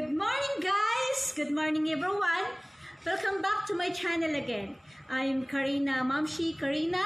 Good morning, guys! Good morning, everyone! Welcome back to my channel again. I'm Karina, Mamshi Karina.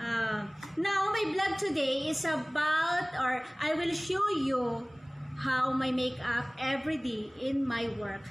Uh, now, my vlog today is about, or I will show you how my makeup every day in my work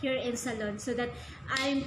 here in salon so that I'm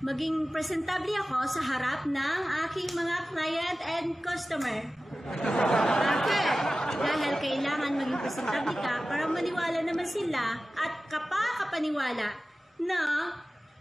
maging presentable ako sa harap ng aking mga client and customer. Bakit? Dahil kailangan maging presentable ka para maniwala naman sila at kapakapaniwala na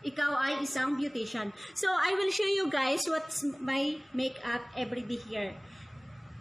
ikaw ay isang beautician. So, I will show you guys what's my makeup every day here.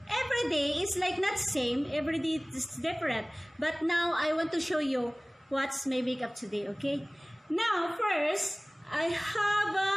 Every day is like not same, every day is different. But now, I want to show you what's my makeup today, okay? Now, first, I have a,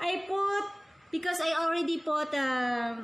I put, because I already put, uh,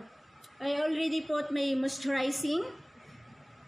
I already put my moisturizing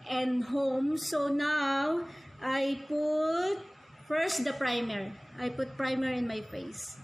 and home. So now, I put first the primer. I put primer in my face.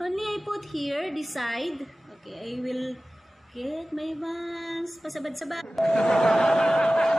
Only I put here, this side. Okay, I will get my bangs. Pasabad-sabad.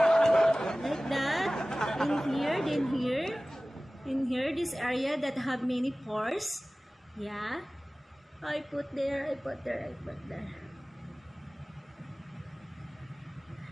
here, this area that have many pores. Yeah. I put there, I put there, I put there.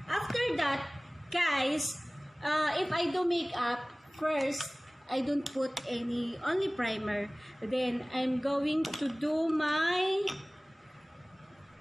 After that, guys, uh, if I do makeup, first, I don't put any, only primer. Then, I'm going to do my,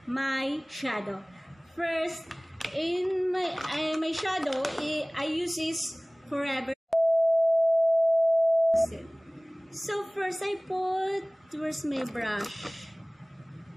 my shadow. First, in my, uh, my shadow, eh, I use this Forever. So, first, I put, where's my brush?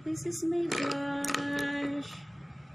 This is my brush.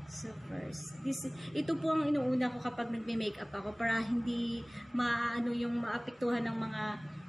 So first, this ito po ang inuuna ko kapag nagme-makeup ako para hindi maano yung maapektuhan ng mga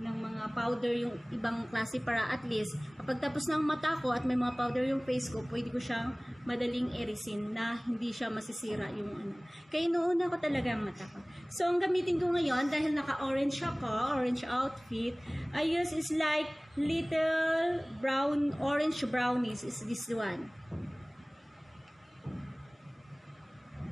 ng mga powder yung ibang klase para at least kapag tapos ng mata ko at may mga powder yung face ko, pwede ko siyang madaling erisin na hindi siya masisira yung ano. Kaya inuuna ko talaga ang mata ko. So ang gamitin ko ngayon dahil naka-orange ako, orange outfit, I use is like little brown orange brownies is this one.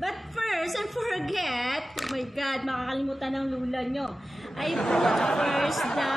But first, and forget, oh my God, makakalimutan ng lula nyo. I put first the,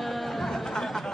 uh,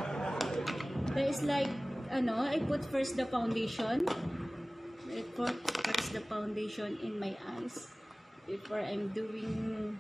there is like, ano, I put first the foundation. I put first the foundation in my eyes before I'm doing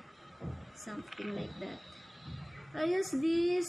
something like that. I use this,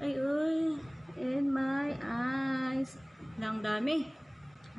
ay, uy, in my eyes. Lang dami.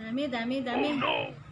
Dami, dami, dami. Oh, no!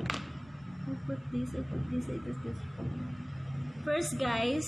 I put this, I put this, I put this. First guys,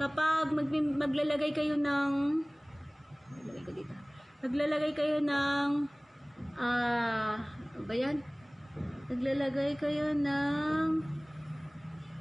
kapag mag maglalagay kayo ng maglalagay ko dito. Maglalagay kayo ng ah, uh, ba yan? Naglalagay kayo ng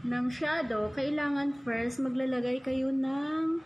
ng shadow, kailangan first maglalagay kayo ng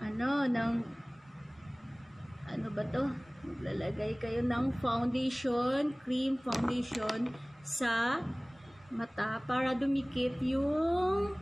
ano, ng ano ba to? Maglalagay kayo ng foundation, cream foundation sa mata para dumikit yung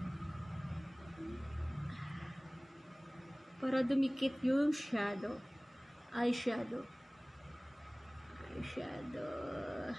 para dumikit yung shadow. Eyeshadow. Eyeshadow.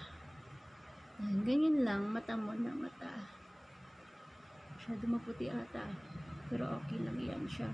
Ayan, ganyan lang. Mata mo na mata. Masyado maputi ata. Pero okay lang yan siya.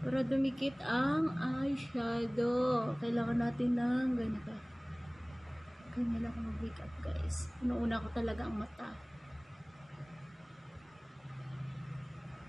Para dumikit ang eyeshadow. Kailangan natin ng ganito ganyan ako mag-wake up guys. Inuuna ko talaga ang mata.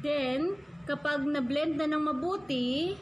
Then, kapag na-blend na ng mabuti,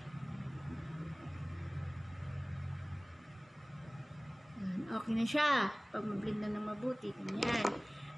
okay na siya. Pag ma-blend na ng mabuti, ganyan.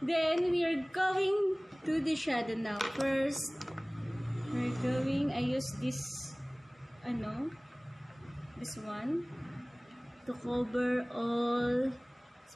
Then, we are going to the shadow now. First, we're going, I use this, ano, this one, to cover all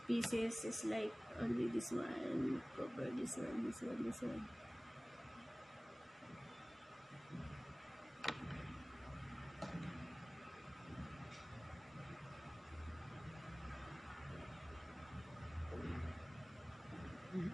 pieces is like only this one cover this one this one this one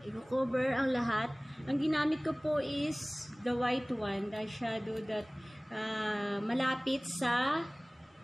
i-cover ang lahat. Ang ginamit ko po is the white one, the shadow that uh, malapit sa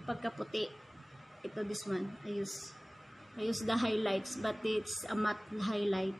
pagkaputi. Ito, this one. I use I use the highlights but it's a matte highlight.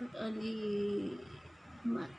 But only matte.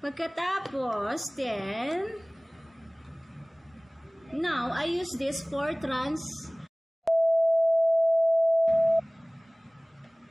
Pagkatapos, then, now, I use this for trans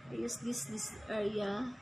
I use this, this area.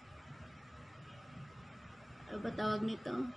Ano ba tawag nito?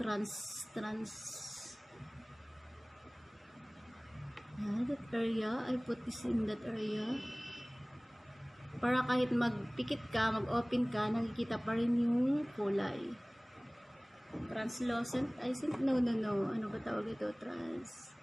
Trans, trans, yeah, that area. I put this in that area. Para kahit magpikit ka, mag-open ka, nakikita pa rin yung kulay. Translucent, I think, no, no, no. Ano ba tawag ito? Trans,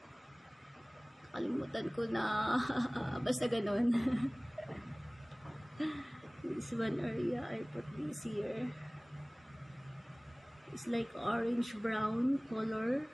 kalimutan ko na. Basta ganun. this one area, I put this here. It's like orange brown color.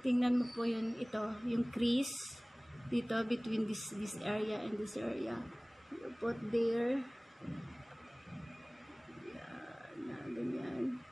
Tingnan mo po yun, ito, yung crease dito between this this area and this area. You put there. Yan, na, ganyan.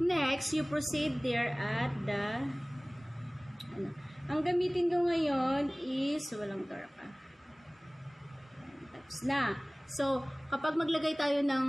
Next, you proceed there at the ang gamitin ko ngayon is walang dark ah. Tapos na. So, kapag maglagay tayo ng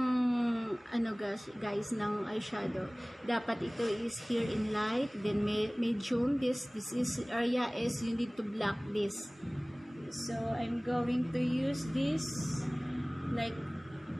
ano guys, guys ng eyeshadow, dapat ito is here in light, then medium this this is area is you need to black this. So, I'm going to use this like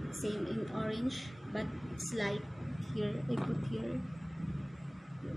same in orange but it's light here. I put here.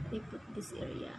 I put this area.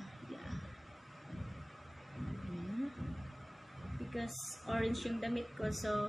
Because orange yung damit ko so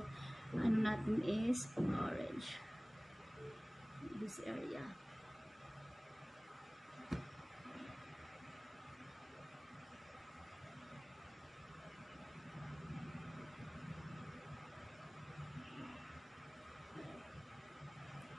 ano natin is orange. This area.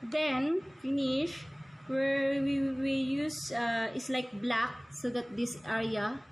Then finish where we, we use uh, is like black so that this area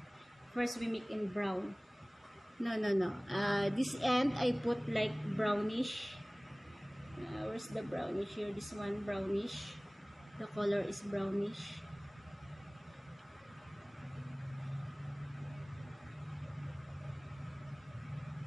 first we make in brown no no no. Uh, this end I put like brownish. Uh, where's the brownish here? This one brownish. The color is brownish.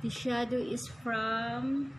The shadow is from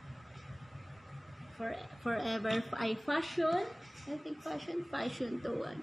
for forever I fashion. I think fashion fashion to one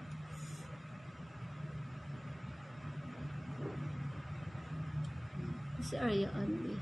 this area only.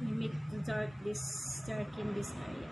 We to dark this dark in this area.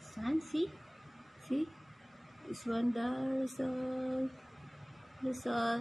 Sun, see? See? This one, the result. Result.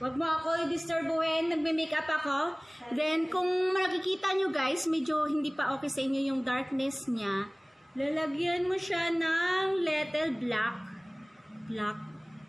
Wag mo ako i-disturbuhin. Nagme-makeup ako. Then, kung nakikita nyo guys, medyo hindi pa okay sa inyo yung darkness niya, lalagyan mo siya ng little black. Black.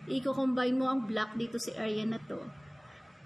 Iko-combine mo ang black dito sa area na to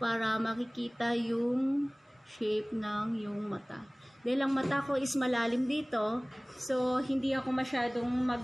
para makikita yung shape ng yung mata. Dahil ang mata ko is malalim dito, so hindi ako masyadong mag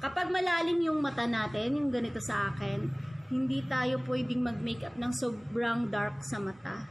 Kapag malalim yung mata natin, yung ganito sa akin, hindi tayo pwedeng mag-makeup ng sobrang dark sa mata.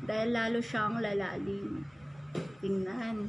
Dahil lalo siyang lalalim. Tingnan.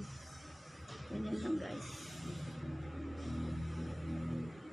Ganyan lang guys.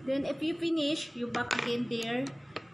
Then if you finish, you back again there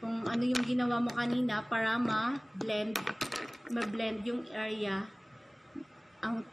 kung ano yung ginawa mo kanina para ma-blend ma-blend yung area ang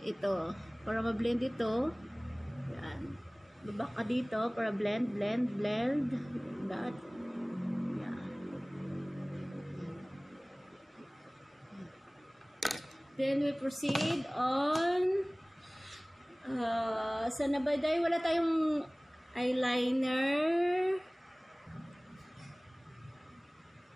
ito para ma-blend ito yan baba ka dito para blend blend blend. That. Yeah. then we proceed on uh, sa nabaday wala tayong eyeliner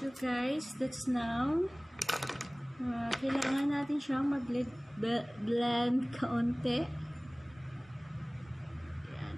So guys, that's now. Uh, kailangan natin siyang mag-blend kaunti. Ayan.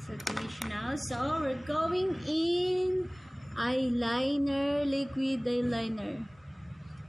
So finish now. So we're going in eyeliner, liquid eyeliner.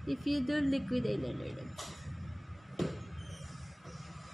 If you do liquid eyeliner,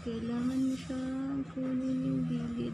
kailangan mo siyang kunin yung gilid.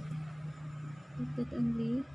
Look at only.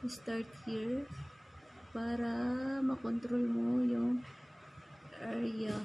We start here para makontrol mo yung area.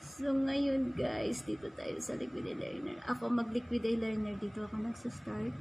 So, ngayon guys, dito tayo sa liquid eyeliner. Ako mag-liquid eyeliner dito ako nagsa-start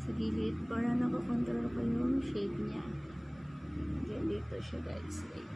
sa gilid para nakakontrol ko yung shade niya. Ganito siya guys. Like,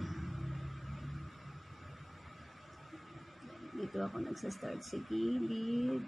dito ako nagsa-start sa gilid.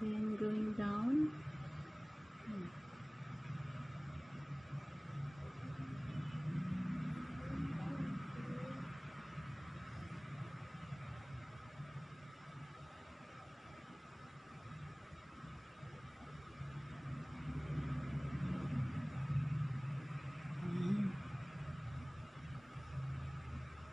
Then, going down.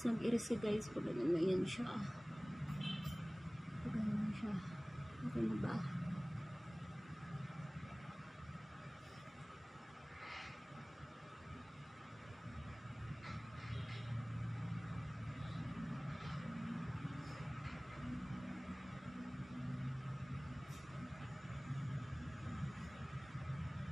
So, mag-iris ka guys pag ganun na yan siya. Pag ganun na siya. Okay na ba?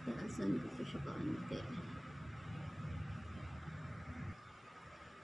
Taasan ko pa siya kaunti.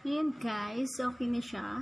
Ayan guys, okay na siya.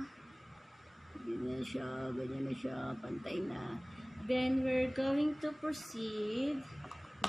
Ganyan na siya, ganyan na siya, pantay na. Then, we're going to proceed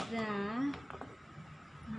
the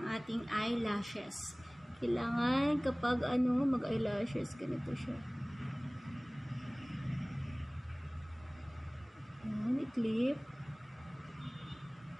ating eyelashes. Kailangan kapag ano, mag-eyelashes, ganito siya. Ayan, i-clip.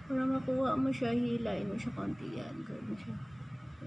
Para makuha mo siya, hilain mo siya konti yan. Mo siya.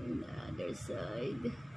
And the other side.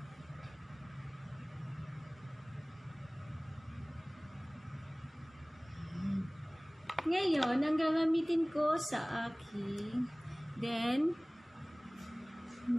Ngayon, ang gagamitin ko sa aking, then,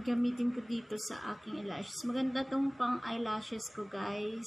gamitin ko dito sa aking eyelashes. Maganda tong pang eyelashes ko, guys.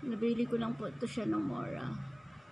Nabili ko lang po ito siya ng Mora.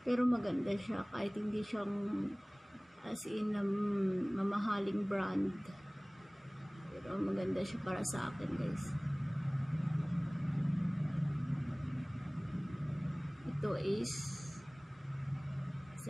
Pero maganda siya kahit hindi siyang as in um, mamahaling brand. Pero maganda siya para sa akin, guys. Ito is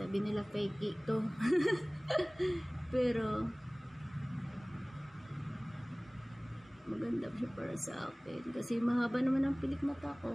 sabi nila fake ito. Pero maganda siya para sa akin kasi mahaba naman ang pilik mata ko.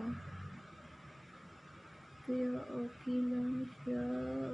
Kaya okay lang siya.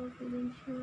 Okay lang siya.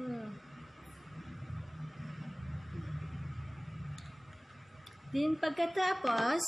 Then, pagkatapos,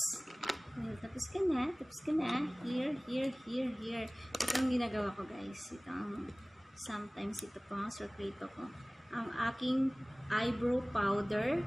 well, tapos ka na, tapos ka na, here, here, here, here. Ito ang ginagawa ko, guys. Ito ang, sometimes ito po ang circulator ko. Ang aking eyebrow powder.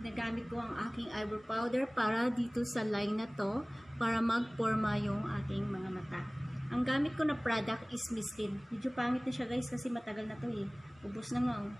Nagamit ko ang aking eyebrow powder para dito sa line na to, para magporma yung aking mga mata. Ang gamit ko na product is Mistin. Medyo pangit na siya, guys, kasi matagal na to eh. Ubus na nga, oh.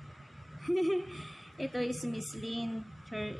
Ito is Mislin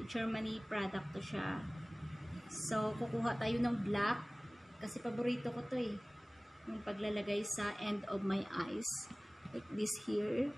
Germany product to siya. So, kukuha tayo ng black kasi paborito ko to eh. Yung paglalagay sa end of my eyes. Like this here.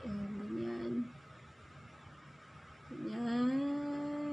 Ganyan. Ganyan.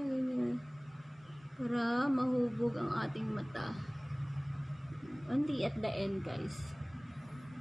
Ganyan. Para mahubog ang ating mata. Only at the end guys.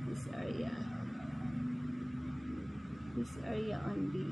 This area this area only.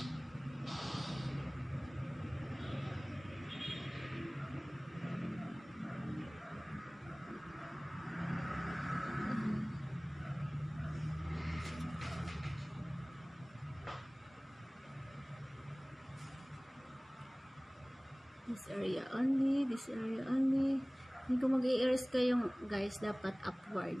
This area only, this area only. Hindi ko mag-i-erase kayong guys, dapat upward.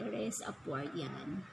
Erase upward yan.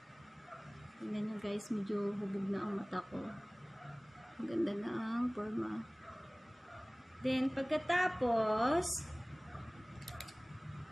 Tingnan nyo guys, medyo hubog na ang mata ko. Maganda na ang forma. Then, pagkatapos,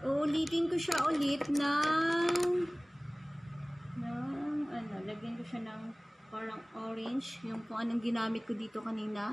uulitin ko siya ulit ng ng ano, lagyan ko siya ng parang orange, yung kung anong ginamit ko dito kanina.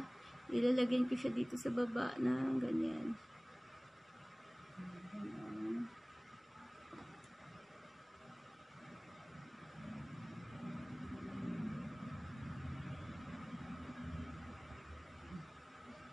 Ilalagyan ko siya dito sa baba ng ganyan.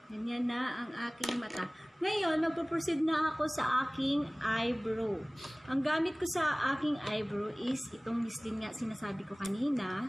Ganyan. Na ang aking mata. Ngayon, magpo-proceed na ako sa aking eyebrow. Ang gamit ko sa aking eyebrow is itong listing nga sinasabi ko kanina,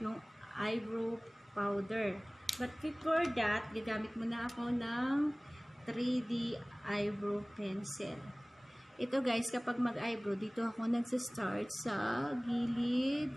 yung eyebrow powder. But before that, gagamit muna ako ng 3D eyebrow pencil. Ito guys, kapag mag-eyebrow, dito ako nagsa-start sa gilid,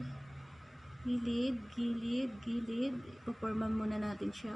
gilid, gilid, gilid. Ipoporma muna natin siya.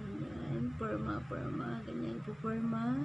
Ganyan, porma, porma, ganyan, puporma.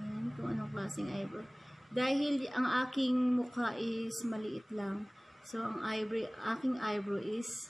Yan, kung anong klaseng eyebrow. Dahil ang aking mukha is maliit lang. So, ang eyebrow, aking eyebrow is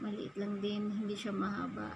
maliit lang din, hindi siya mahaba.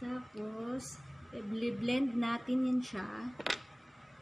Tapos, i-blend natin yan siya.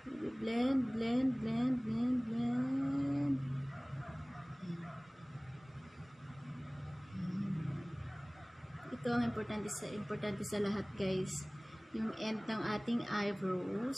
I-blend, blend, blend, blend, blend. ito ang importante sa importante sa lahat guys yung end ng ating eyebrows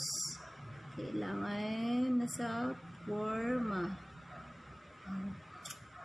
kailangan nasa forma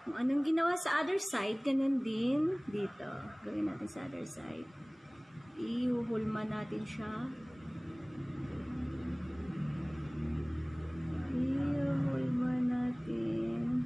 kung anong ginawa sa other side ganun din dito gawin natin sa other side ihuhulma natin siya ihuhulma natin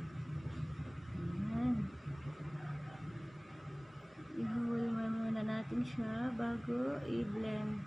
Ayan. Ihulma muna natin siya bago i-blend.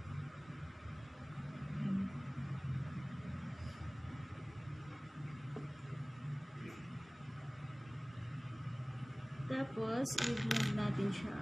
Tapos, i-blend natin siya.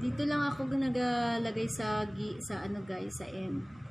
Dito lang ako nagalagay sa sa ano guys, sa end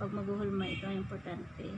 kapag maghuhulma ito ang importante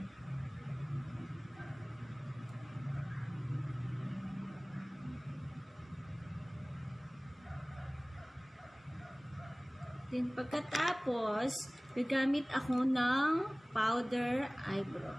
then pagkatapos gagamit ako ng powder eyebrow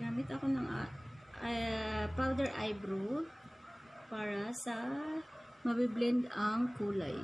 gamit ako ng uh, powder eyebrow para sa mabiblend ang kulay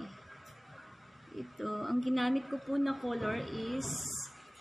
ito, ang ginamit ko po na color is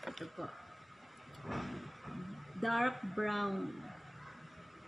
ito po. Dark brown.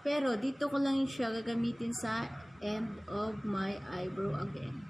Pero dito ko lang siya gagamitin sa end of my eyebrow again.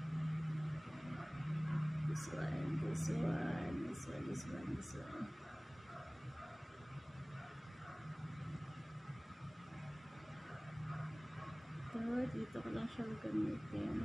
This one, this one, this one, this one, this one. Ito, dito ko lang siya gagamitin.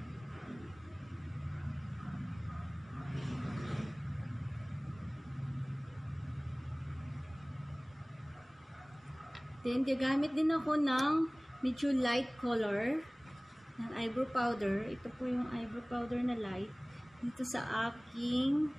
Then, gagamit din ako ng medyo light color ng eyebrow powder. Ito po yung eyebrow powder na light. Dito sa aking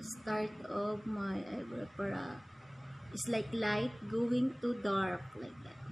start of my eyebrow para it's like light going to dark like that.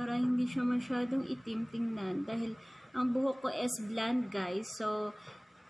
para hindi siya masyadong itim tingnan dahil ang buhok ko is blonde guys. So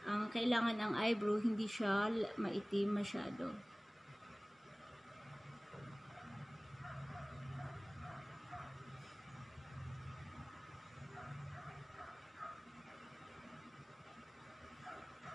ang kailangan ang eyebrow hindi siya maitim masyado.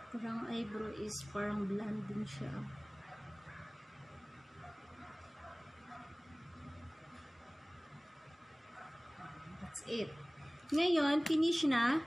Parang eyebrow is parang blonde din siya it. Ngayon, finish na.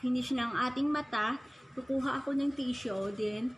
Finish na ang ating mata. Kukuha ako ng tissue. Then,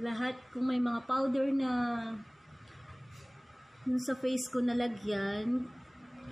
lahat kung may mga powder na yung sa face ko nalagyan,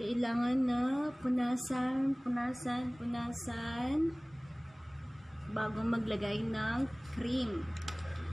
kailangan na punasan, punasan, punasan bago maglagay ng cream.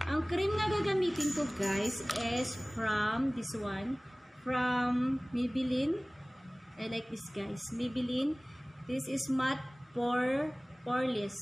Ang cream na gagamitin ko guys is from this one. From Maybelline. I like this guys. Maybelline. This is matte pore poreless.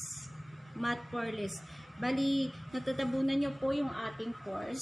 Matte poreless. Bali, natatabunan nyo po yung ating pores.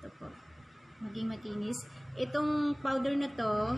Ito po. Maging makinis. Itong powder na to,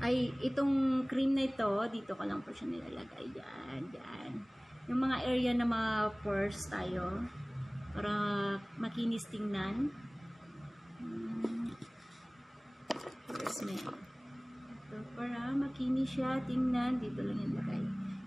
ay itong cream na ito, dito ko lang po siya nilalagay. Yan, yan. Yung mga area na mga pores tayo para makinis tingnan. Hmm. Where's my ito, para makinis siya tingnan, dito lang yung lagay.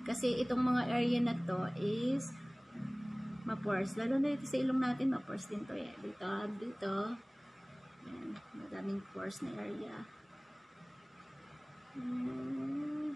Kasi itong mga area na to is ma-pores. Lalo na dito sa ilong natin, ma-pores din to eh. Dito, dito. Yan, madaming pores na area. Hmm.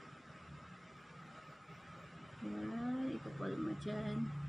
Yan, ipapal mo dyan.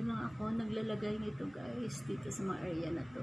Diyan lang ako naglalagay nito guys dito sa mga area na to.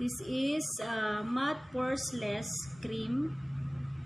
This is uh, matte poreless cream.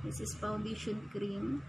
This is foundation cream.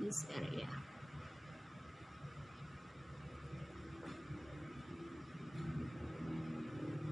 This area.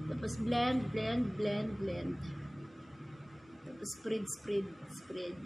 Tapos blend, blend, blend, blend. Tapos spread, spread, spread.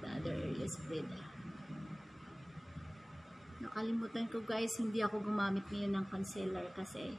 The other area spread. Nakalimutan ko guys, hindi ako gumamit ngayon ng concealer kasi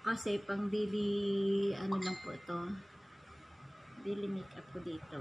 kasi pang daily ano lang po ito daily makeup ko dito.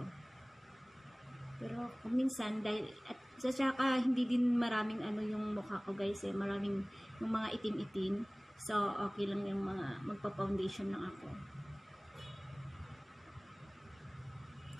Pero kung minsan dahil at sa saka hindi din maraming ano yung mukha ko guys eh. Maraming yung mga itim-itim. So okay lang yung mga magpa-foundation lang ako.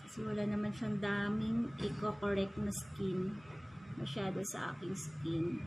Kasi wala naman siyang daming eco-correct na skin masyado sa aking skin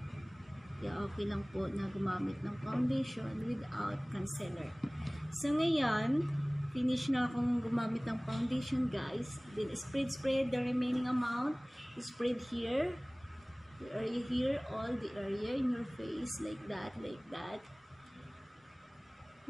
kaya okay lang po na gumamit ng foundation without concealer. So ngayon, finish na akong gumamit ng foundation guys. Then spread spread the remaining amount. Spread here. The area here, all the area in your face like that, like that.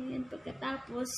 Ayan, pagkatapos,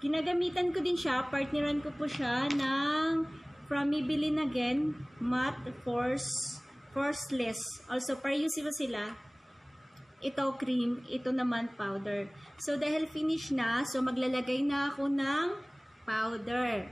ginagamitan ko din siya, partneran ko po siya ng from Maybelline again, matte force forceless. Also, para-usable sila ito cream, ito naman powder. So, dahil finish na, so maglalagay na ako ng powder.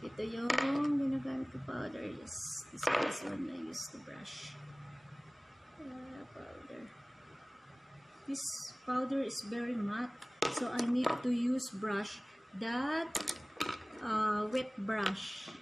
Ito yung ginagamit ko powder. Yes, this is one I use to brush. Uh, powder. This powder is very matte. So, I need to use brush that uh, wet brush.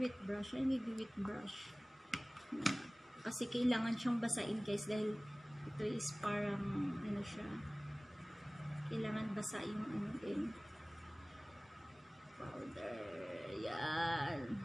Wet brush. I need wet brush. Kasi kailangan siyang basain guys dahil ito is parang ano siya kailangan basa yung ano din. Powder. Yan.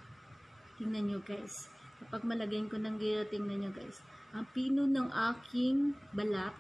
Tingnan nyo guys. Kapag malagyan ko ng gila tingnan nyo guys. Ang pino ng aking balat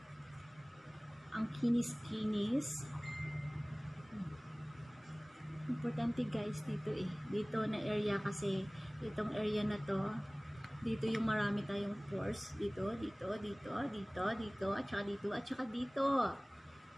ang kinis-kinis. Importante guys dito eh. Dito na area kasi itong area na to dito yung marami tayong pores. Dito, dito, dito, dito, dito, at saka dito, at saka dito.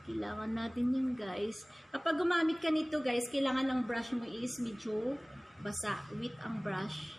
Kailangan natin yan, guys. Kapag gumamit ka nito, guys, kailangan ng brush mo is medyo basa. With ang brush.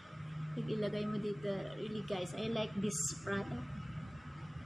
Ilagay mo dito. Really, guys, I like this product.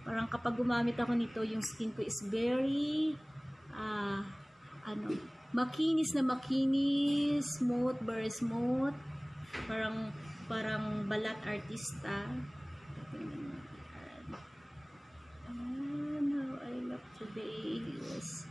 Parang kapag gumamit ako nito, yung skin ko is very, ah, uh, ano, makinis na makinis, smooth, very smooth. Parang, parang balat artista. And how I love today is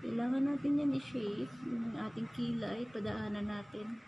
kailangan natin yan i-shape yung ating kilay, padaanan natin.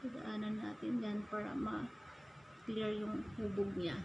Padaanan natin yan para ma-clear yung hubog niya.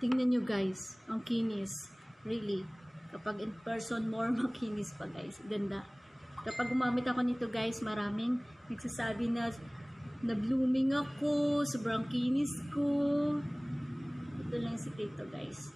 Tingnan nyo guys, ang kinis. Really. Kapag in person, more makinis pa guys. Ganda. Kapag gumamit ako nito guys, maraming nagsasabi na na blooming ako, sobrang kinis ko. Ito lang si sikreto guys.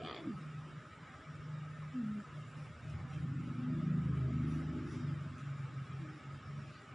Yan.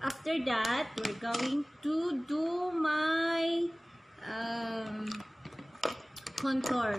After that, we're going to do my um, contour.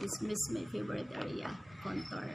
This is my favorite area, contour.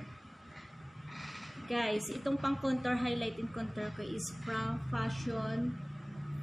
Guys, itong pang contour, highlight and contour ko is from Fashion,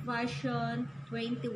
Fashion 21.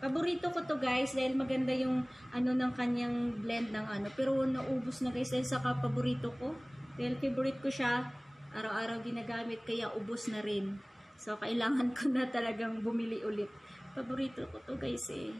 Paborito ko to guys dahil maganda yung ano ng kanyang blend ng ano. Pero naubos na guys dahil sa paborito ko. Dahil favorite ko siya, araw-araw ginagamit kaya ubos na rin. So kailangan ko na talagang bumili ulit. Paborito ko to guys eh.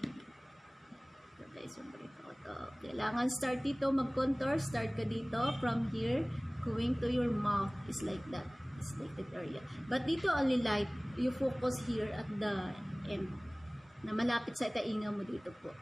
Ito guys, paborito ko to. Kailangan start dito, mag-contour. Start ka dito from here going to your mouth is like that. That area. But dito only light. You focus here at the end na malapit sa itainga mo dito po.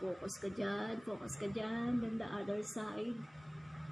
Focus ka dyan, focus ka dyan, then the other side.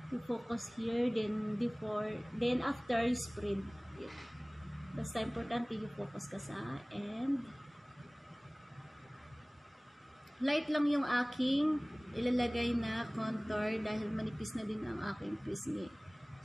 You focus here, then before, then after, you sprint. Basta importante, you focus ka sa end. Light lang yung aking ilalagay na contour dahil manipis na din ang aking pisngi.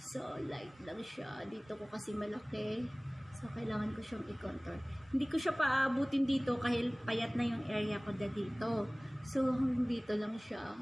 So, light lang siya. Dito ko kasi malaki. So, kailangan ko siyang i-contour. Hindi ko siya paabutin dito kahit payat na yung area ko dito. So, dito lang siya.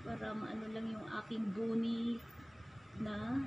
Para maano lang yung aking bony na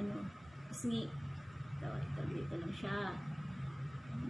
ano, pisngi. Ito, ito, dito lang siya.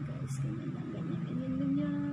Guys, ganyan lang, ganyan, ganyan.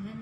Ayan.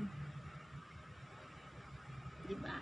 Diba?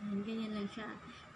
Ayan, ganyan lang siya.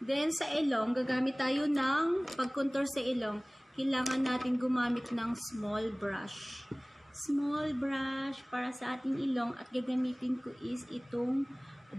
Then, sa ilong, gagamit tayo ng pag-contour sa ilong. Kailangan natin gumamit ng small brush. Small brush para sa ating ilong at gagamitin ko is itong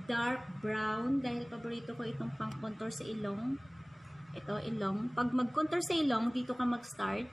dark brown dahil paborito ko itong pang-contour sa ilong. Ito, ilong. Pag mag-contour sa ilong, dito ka mag-start.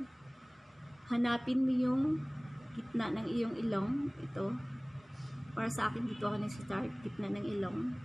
Hanapin mo yung gitna ng iyong ilong. Ito. Para sa akin, dito ako nag-start. Gitna ng ilong.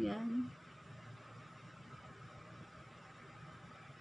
Yan.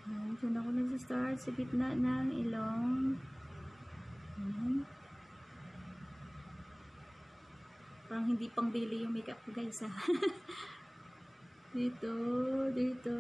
Yan. Diyan ako nag-start sa gitna ng ilong. Yan. Parang hindi pang bili yung makeup ko guys ha. dito, dito.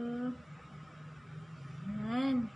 Yan.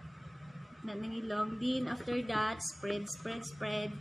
Na ng ilong din. After that, spread, spread, spread.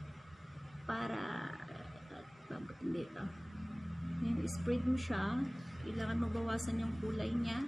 Para, dito. Yan, spread mo siya. Kailangan mabawasan yung kulay niya.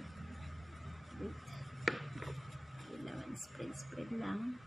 Wait. Kailangan spread, spread lang.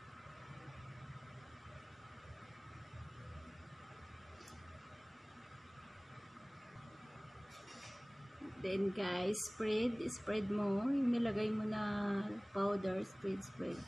Then guys, spread, spread mo. Yung nilagay mo na powder, spread, spread.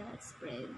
That spread.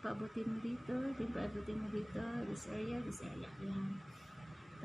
Paabutin mo dito, then paabutin mo dito, this area, this area. Yan.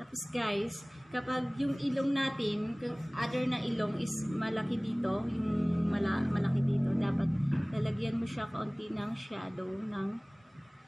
Tapos guys, kapag yung ilong natin, other na ilong is malaki dito, yung mala, malaki dito, dapat lalagyan mo siya kaunti ng shadow ng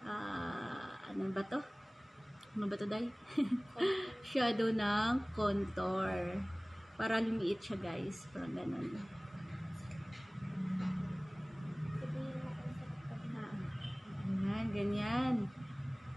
ah, ano ba to? Ano ba to, Day? shadow ng contour. Para lumiit siya, guys. Parang ganun. Ayan, ganyan.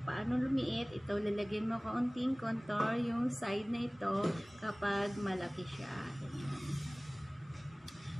Paano lumiit? Ito, lalagyan mo kaunting contour yung side na ito kapag malaki siya.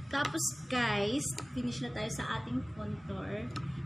Tapos, guys, finish na tayo sa ating contour.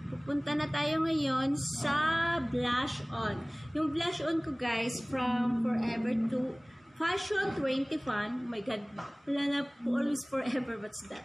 Pupunta na tayo ngayon sa blush on. Yung blush on ko, guys, from Forever to Fashion 21. Oh my God, wala na always forever. What's that?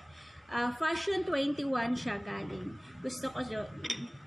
Ah, Fashion 21 siya galing. Gusto ko siya.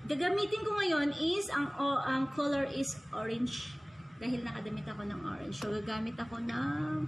Gagamitin ko ngayon is, ang, o, ang color is orange. Dahil nakadamit ako ng orange. So, gagamit ako ng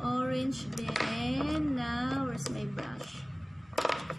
orange din na, where's my brush?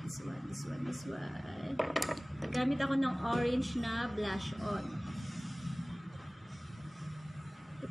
This one, this one, this one. Gamit ako ng orange na blush on.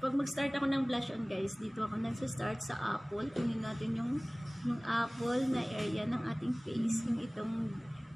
Kapag mag-start ako ng blush on guys, dito ako nagsa-start sa apple. Kunin natin yung yung apple na area ng ating face. Yung itong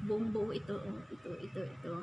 buong buo ito. Oh, ito, ito, ito.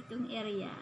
Itong area.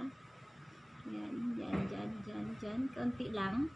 Yan, yan, dyan, dyan, dyan. Kaunti lang.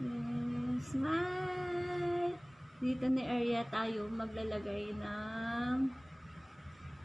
Yes, smile! Dito na area tayo maglalagay ng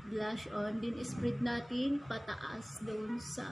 blush on. Din spread natin pataas doon sa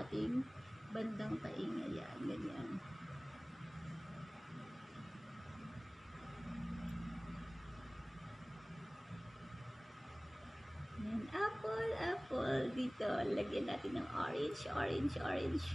ating bandang tainga yan, ganyan. Yan, apple, apple. Dito, lagyan natin ng orange, orange, orange.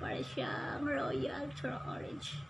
Para siyang royal ultra orange.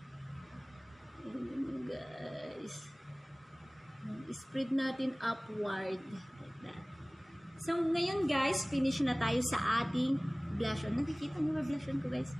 Ayan, guys. Spread natin upward. Like that. So, ngayon guys, finish na tayo sa ating blush on. Nakikita niyo ba blush on ko guys?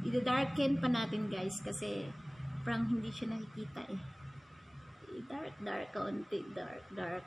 I-darken pa natin guys kasi parang hindi siya nakikita eh. I-dark, dark, konti, dark, dark.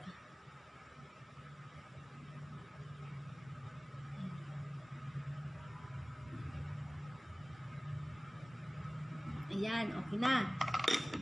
Ayan, okay na.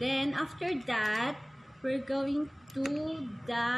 Then, after that, we're going to the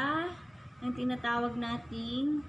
ang tinatawag nating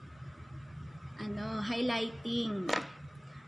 ano, highlighting.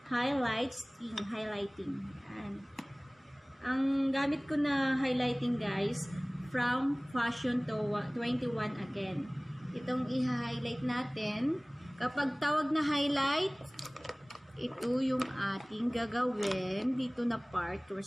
Highlighting, highlighting. Ayan. Ang gamit ko na highlighting guys, from Fashion to 21 again. Itong i-highlight natin. Kapag tawag na highlight, ito yung ating gagawin dito na part. The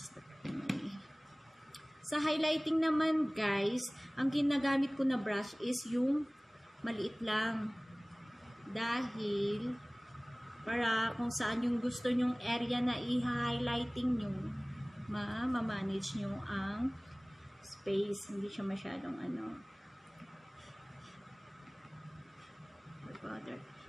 sa highlighting naman guys, ang ginagamit ko na brush is yung maliit lang. Dahil para kung saan yung gusto nyong area na i-highlighting nyo, ma-manage nyo ang space. Hindi siya masyadong ano.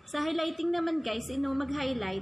Sa highlighting naman guys, ino mag-highlight,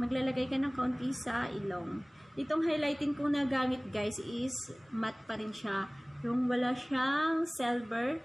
maglalagay ka ng konti sa ilong. Itong highlighting ko na gamit guys is matte pa rin siya. Yung wala siyang silver,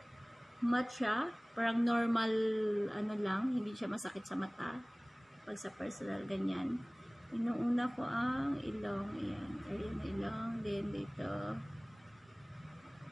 matte siya. Parang normal ano lang, hindi siya masakit sa mata. Pag sa personal, ganyan. Inuuna ko ang ilong. Ayan, area na ilong. Then dito.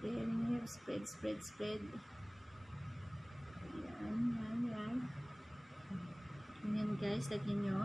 Then here, spread, spread, spread. Ayan, yan, yan. Ayan guys, lagyan nyo.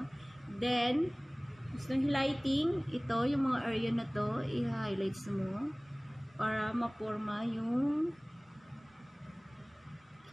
Then, gusto ng lighting, ito, yung mga area na to, i-highlights mo para maporma yung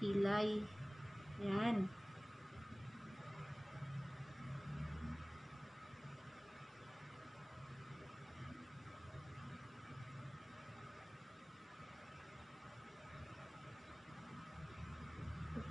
kilay. Yan.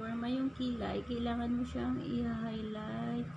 Porma yung kilay, kailangan mo siyang i-highlight.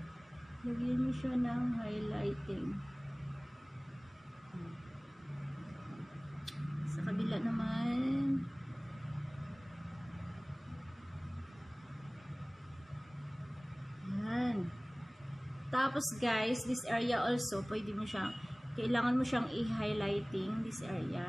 Lagyan mo siya ng highlighting. Sa kabila naman, yan. Tapos guys, this area also, pwede mo siyang, kailangan mo siyang i-highlighting, this area.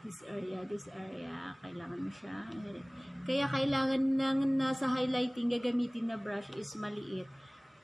this area, this area, kailangan mo siya. Kaya kailangan nang nasa highlighting gagamitin na brush is maliit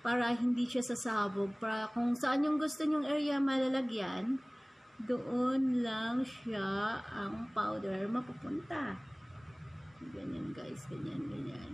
para hindi siya sasabog. Para kung saan yung gusto nyong area malalagyan, doon lang siya ang powder mapupunta. Ganyan guys, ganyan, ganyan.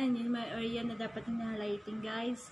Yan, yung mga area na dapat hina-highlighting guys.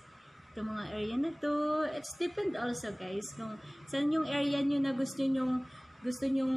Ito mga area na to. It's depend also guys kung saan yung area nyo na gusto nyong gusto nyong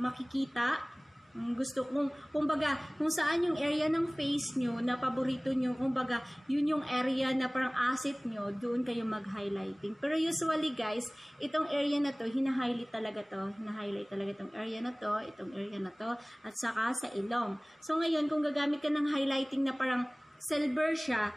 makikita. Gusto kung kumbaga kung saan yung area ng face nyo na paborito nyo, kumbaga yun yung area na parang asset nyo, doon kayo mag-highlighting. Pero usually guys, itong area na to, hina-highlight talaga to, hina-highlight talaga itong area na to, itong area na to, at saka sa ilong. So ngayon, kung gagamit ka ng highlighting na parang silver siya,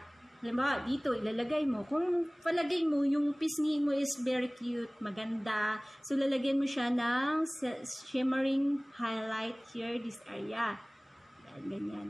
halimbawa dito ilalagay mo. Kung palagay mo yung pisngi mo is very cute maganda so lalagyan mo siya ng shimmering highlight here this area. Yan ganyan.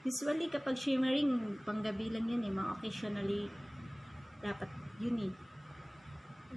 Usually kapag shimmering panggabi lang yan eh mga occasionally dapat yun eh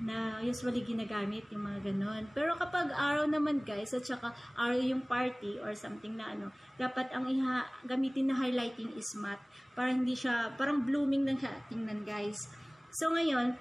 na usually ginagamit yung mga ganon. Pero kapag araw naman guys, at saka araw yung party or something na ano, dapat ang iha gamitin na highlighting is matte para hindi siya, parang blooming lang siya tingnan guys. So ngayon,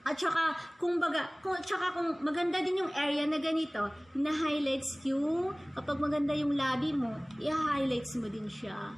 At saka, kung baga, kung, tsaka kung maganda din yung area na ganito, na-highlights yung, kapag maganda yung labi mo, i-highlights mo din siya.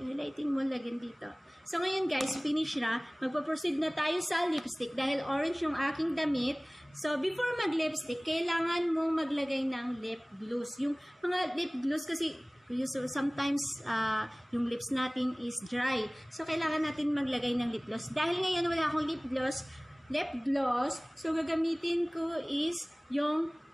I-highlightin mo lagyan dito. So ngayon guys, finish na. Magpo-proceed na tayo sa lipstick dahil orange yung aking damit. So before mag-lipstick, kailangan mong maglagay ng lip gloss. Yung mga lip gloss kasi usually sometimes uh, yung lips natin is dry. So kailangan natin maglagay ng lip gloss. Dahil ngayon wala akong lip gloss, lip gloss, so gagamitin ko is yung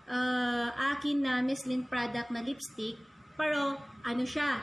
uh, akin na Mislin product na lipstick. Pero ano siya,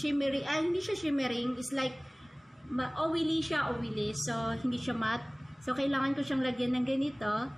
shimmery, ah, hindi siya shimmering, is like oily siya, oily. So, hindi siya matte. So, kailangan ko siyang lagyan ng ganito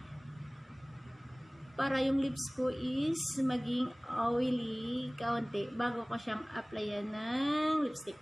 para yung lips ko is maging oily kaunti bago ko siyang applyan ng lipstick.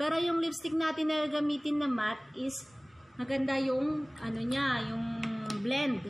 Pero yung lipstick natin na gamitin na matte is maganda yung ano niya, yung blend.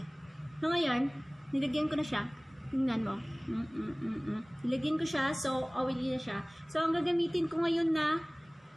So ngayon, nilagyan ko na siya. Tingnan mo. Mm -mm -mm -mm. Nilagyan ko siya, so oily na siya. So ang gagamitin ko ngayon na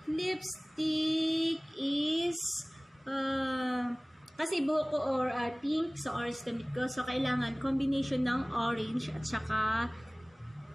lipstick is uh, kasi buhok ko or uh, pink sa orange damit ko. So kailangan combination ng orange at saka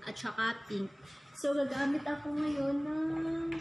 at saka pink. So gagamit ako ngayon ng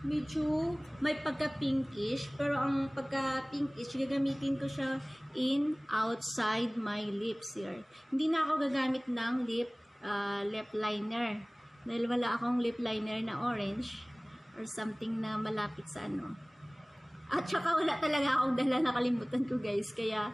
medyo may pagka-pinkish, pero ang pagka-pinkish, gagamitin ko siya in outside my lips here. Hindi na ako gagamit ng lip uh, lip liner. Dahil wala akong lip liner na orange or something na malapit sa ano. At saka wala talaga akong dala nakalimutan ko guys, kaya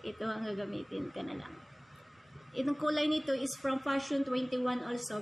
ito ang gagamitin ka na lang. Itong kulay nito is from Fashion 21 also.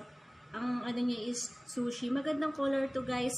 Ang ano niya is sushi. Magandang color to guys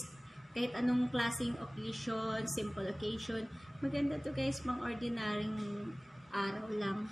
kahit anong klaseng occasion, simple occasion. Maganda to guys, pang ordinaryong araw lang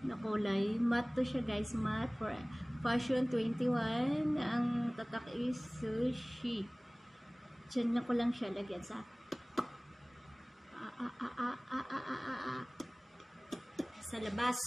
na kulay. Matte to siya guys, matte for Fashion 21. Ang tatak is sushi. Diyan na ko lang siya lagyan sa sa labas.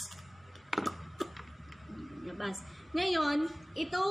Labas. Ngayon, ito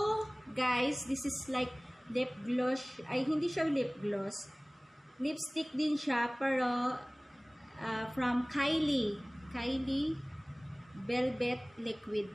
guys, this is like lip gloss, ay hindi siya lip gloss. Lipstick din siya, pero uh, from Kylie. Kylie Velvet Liquid.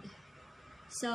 So,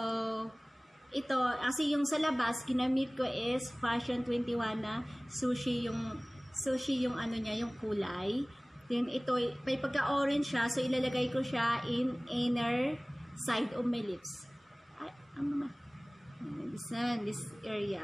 ito, kasi yung sa labas, ginamit ko is Fashion 21 na sushi yung sushi yung ano niya, yung kulay. Then ito, may pagka-orange siya, so ilalagay ko siya in inner side of my lips. Ay, ano ma? This this area.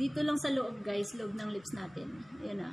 Dito lang sa loob guys, loob ng lips natin. Ayan na.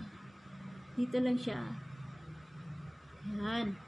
Dito lang siya. Ayan.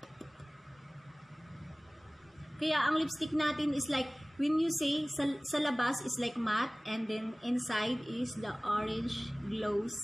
Kaya ang lipstick natin is like, when you say, sa, sa labas is like matte, and then inside is the orange glows.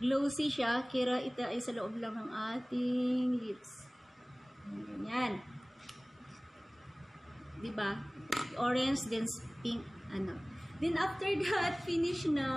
Glossy siya, kira ito ay sa loob lang ng ating lips. Ganyan. Diba? Orange, then pink, ano. Then after that, finish na.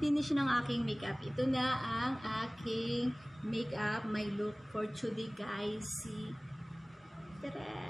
Finish ng aking makeup. Ito na ang aking makeup, my look for today, guys. See? Tara!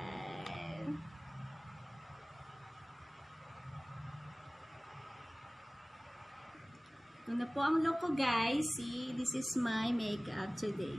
Ito na po ang look ko, guys. See, this is my makeup today.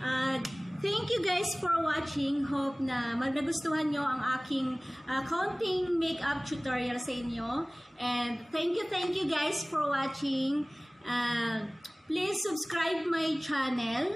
Uh, thank you guys for watching. Hope na nagustuhan nyo ang aking uh, counting makeup tutorial sa inyo. And thank you, thank you guys for watching. Uh, please subscribe my channel.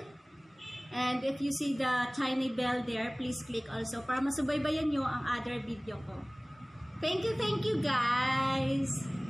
And if you see the tiny bell there, please click also para masubaybayan nyo ang other video ko. Thank you, thank you guys!